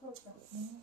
そう嗯。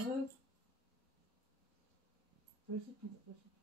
아유. 벌써 진짜.